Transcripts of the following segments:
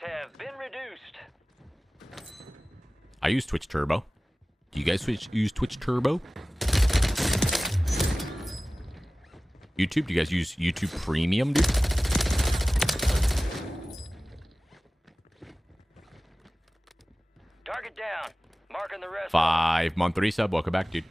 have been reduced. I use Twitch Turbo. Do you guys switch, use Twitch Turbo? YouTube? Do you guys use YouTube Premium, dude? Target down. Marking the rest. Five month resub. Welcome back, dude.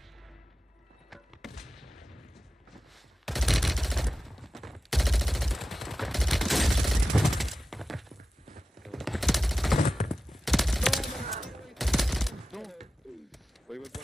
Kill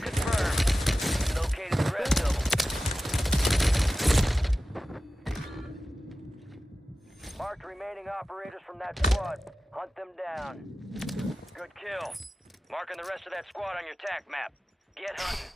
confirmed. Located the rest of. Marked remaining operators from that squad. Hunt them down. Good kill. Marking the rest of that squad on your tac map. Get hunting.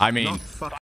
I mean, Not fuck.